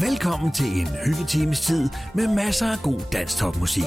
Velkommen til en hyggetimes tid med masser af god dansk topmusik.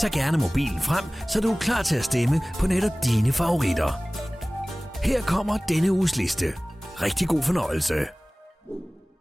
Tag gerne mobilen frem, så du er klar til at stemme på netop dine favoritter. Her kommer denne uges liste. Rigtig god fornøjelse.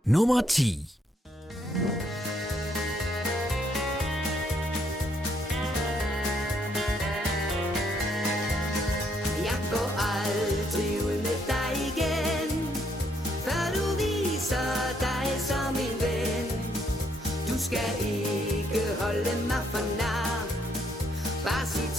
Nummer 10.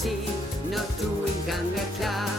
se, når du engang er klar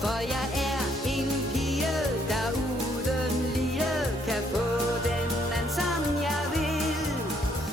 For jeg er en pige, der uden lige kan få den mand, som jeg vil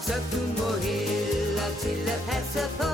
Så du må hellere til at passe på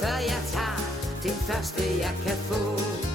før jeg tager den første, jeg kan få.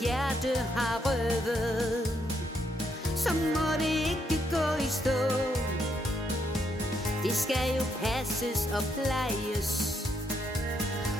Mit hjerte har røvet, så må det ikke gå i stå. Det skal jo passes og plejes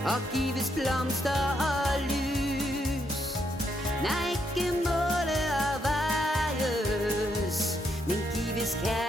og gives blomster og lys. Nej, ikke måle og vejes, men gives kærlighed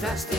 den første,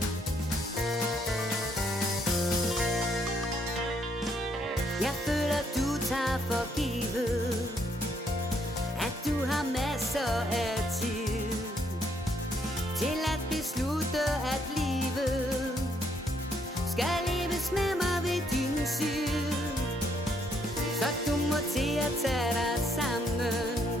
må til sammen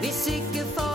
Hvis ikke for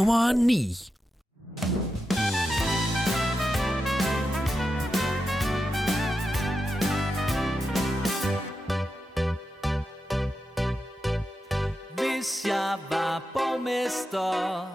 Nummer 9. Hvis jeg var borgmester,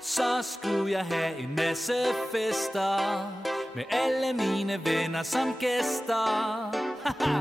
så skulle jeg have en masse fester med alle mine venner som gæster.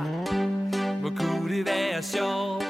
Hvor kunne det være sjovt?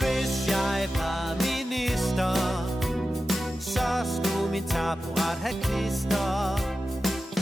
Hvis jeg var minister, så skulle min taburet have klister.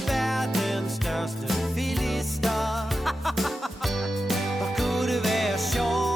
Verdens største filister. Hvor kunne det være sjovt,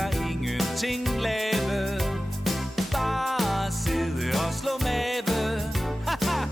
jeg ingenting lave. Bare sidde og slå mave. Haha,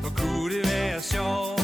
Hvor kunne det være sjovt?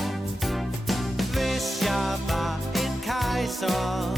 Hvis jeg var en kejser,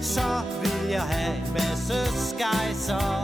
så ville jeg have en masse skejser.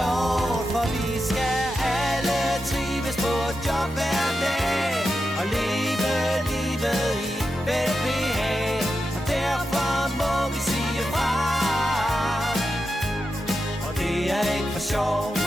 sjovt, for vi skal alle trives på job hver dag og leve livet i velbehag. Og derfor må vi sige fra, og det er ikke for sjovt.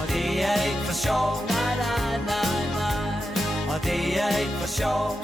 Og det er ikke for sjovt, nej, nej, nej, nej. Og det er ikke for sjovt.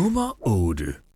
Nummer Ode.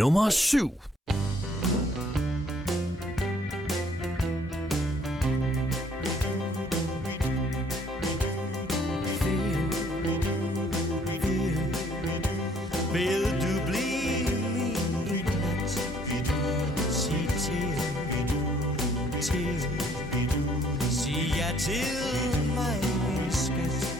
nummer 7.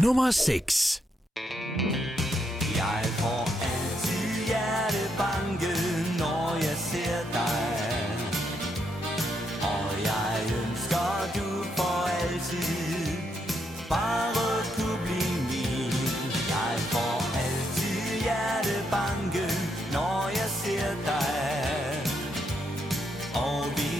Nummer 6.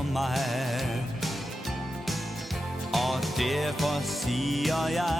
for mig. Og derfor siger jeg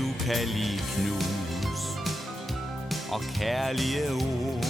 du kan lide knus og kærlige ord.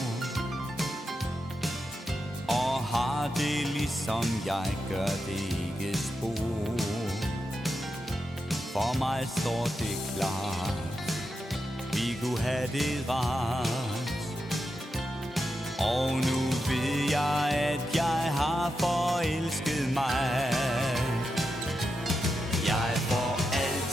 Og har det ligesom jeg gør det ikke spor. For mig står det klart, vi kunne have det rart. Og nu ved jeg, at jeg har forelsket mig.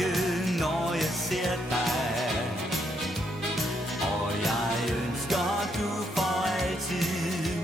tanke, når jeg ser dig. Og jeg ønsker, du for altid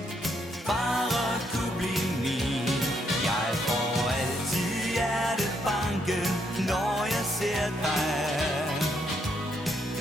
Bare kunne blive min. Jeg får altid hjertet banke, når jeg ser dig.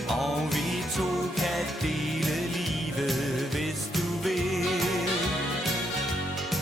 Og vi to kan dele livet, hvis du vil.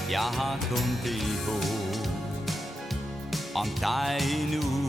Jeg har kun det håb om dig endnu.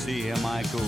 ser mig gå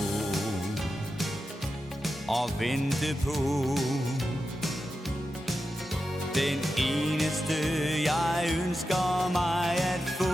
og vente på den eneste, jeg ønsker mig at få.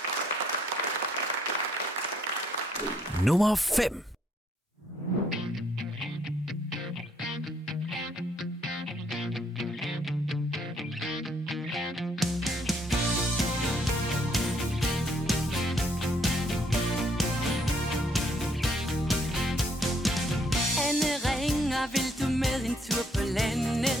Med en tur på landet?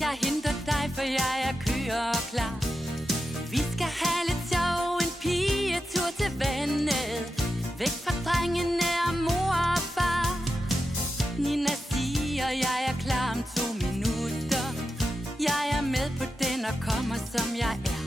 Jeg henter dig, for jeg er kører klar. Vi skal have lidt sjov, en pigetur til vandet. Væk fra drengene og mor og far. Nina siger, jeg er klar om to minutter. Jeg er med på den og kommer, som jeg er.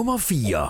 Nummer 4.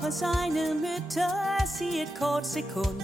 Vores egne mødtes i et kort sekund.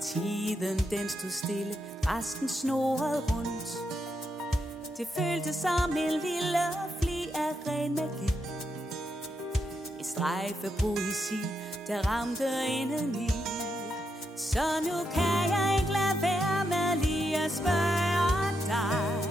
Tiden den stod stille, resten snorede rundt. Det føltes som en lille fli af ren magi. Et strejf af poesi, der ramte indeni så nu kan jeg ikke lade være med lige at spørge dig.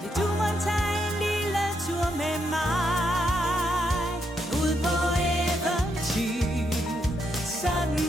Vil du må tage en lille tur med mig? Ud på eventyr. Sådan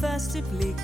første blik.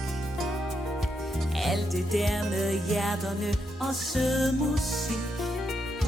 Alt det der med hjerterne og sød musik.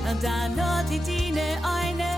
Og der er noget i dine øjne,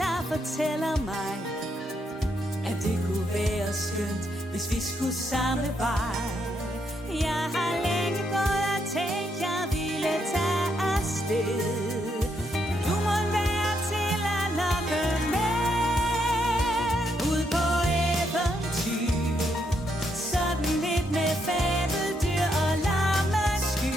der fortæller mig At det kunne være skønt, hvis vi skulle samme vej. Jeg har længe gået og tænkt, jeg ville tage afsted.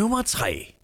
Nummer 3.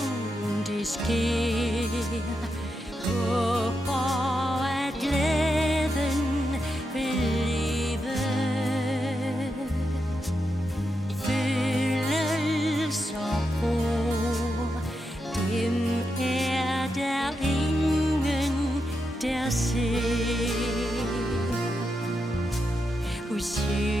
心。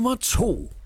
Nummer 2.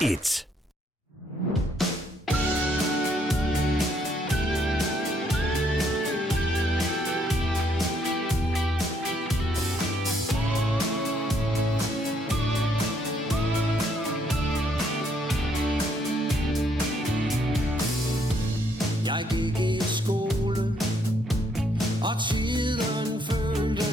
Nummer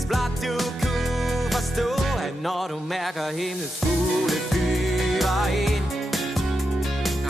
Hvis blot du kunne forstå At når du mærker himlens fugle flyver ind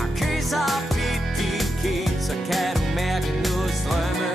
Og kysser blidt din kind Så kan du mærke noget strømme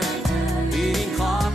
i din krop.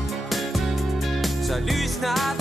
Så lysner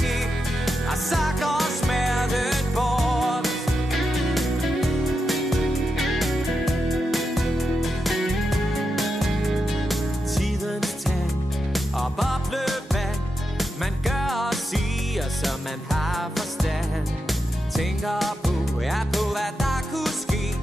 tænker på, er på, hvad der kunne ske,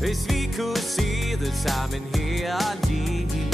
hvis vi kunne se det sammen her og lige.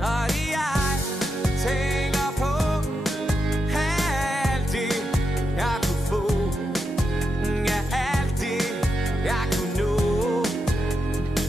Og det jeg tænker på, er alt det, jeg kunne få. Ja, alt det, jeg kunne nå.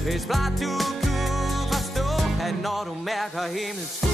Hvis blot du kunne forstå, at når du mærker himlens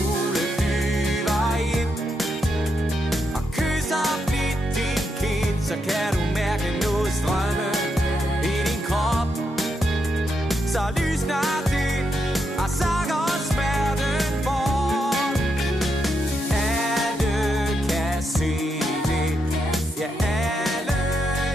så kan du mærke noget strømme i din krop. Så lysner det, og så går smerten bort. Alle kan se det, ja alle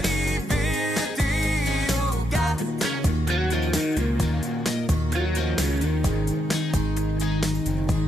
de ved det jo godt.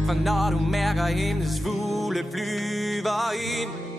For når du mærker himlens fugle flyver ind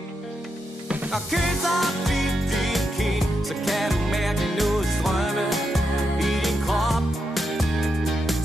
og kysser blidt din kind Så kan du mærke noget strømme i din krop.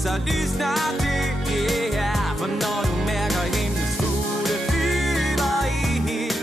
Så lysner det, yeah For når du mærker himlens fugle flyver i ind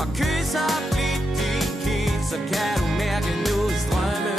Og kysser blidt din kind Så kan du mærke noget strømme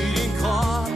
i din krop.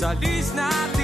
Så lysner det,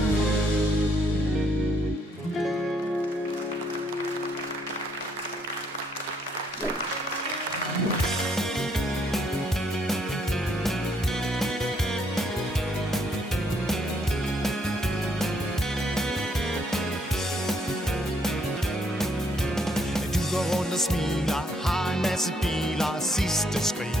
sidste skridt.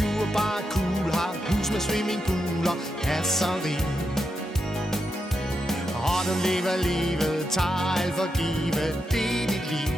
Du er bare cool, har hus med swimmingpool og rig. Og du lever livet, tager alt for givet, det er dit liv.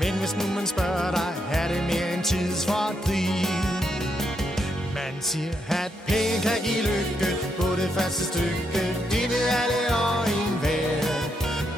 Men hvis nu man spørger dig, er det mere en tidsfordriv. Man siger, at penge kan give lykke på det første stykke. Det ved alle og enhver.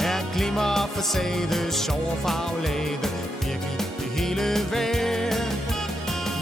Er glimmer og facade, sjov og farvelade, det hele værd.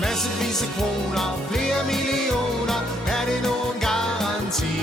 Massevis af kroner, flere millioner, er det nogen garanti.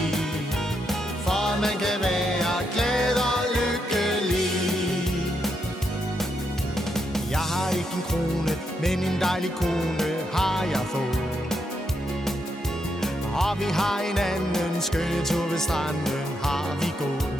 For at man kan være glad og lykkelig. Jeg har ikke en krone, men en dejlig kone har jeg fået. Og vi har en anden skønne tur ved stranden, har vi gået.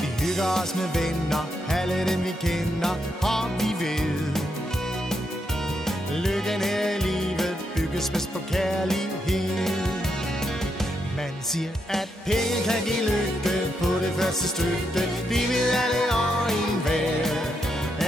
Vi hygger os med venner, alle dem vi kender, og vi ved. Lykken her i livet bygges bedst på kærlighed. Man siger, at penge kan give lykke på det første stykke. Vi ved alle og en enhver.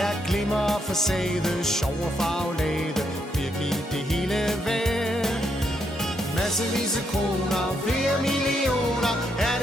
Er glimmer og facade, sjov og farvelade, virkelig det hele værd. Massevis af kroner, flere millioner, er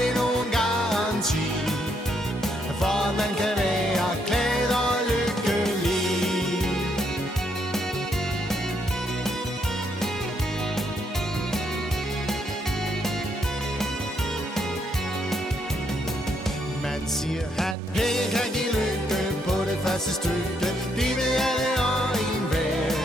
Man siger, at penge kan give lykke på det første stykke. Det ved alle og en vær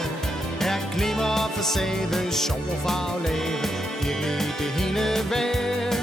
Er glimmer og facade, sjov og farvelade, virkelig det hele værd.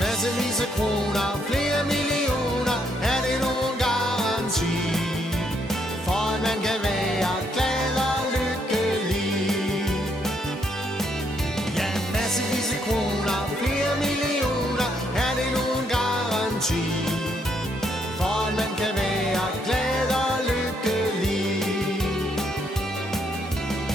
Massevis af kroner, flere millioner,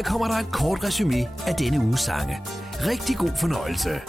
Her kommer der et kort resume af denne uges sange. Rigtig god fornøjelse.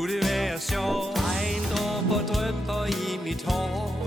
kunne det være sjovt Regndråber drøber i mit hår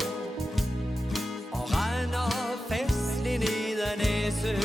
Og regner festlig ned ad næsen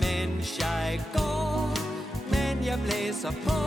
Mens jeg går Men jeg blæser på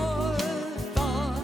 For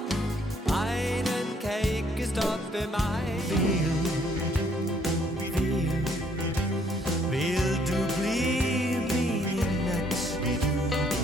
regnen kan ikke stoppe mig Vil, vil, vil du blive min i nat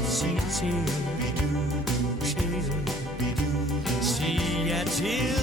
Sig til till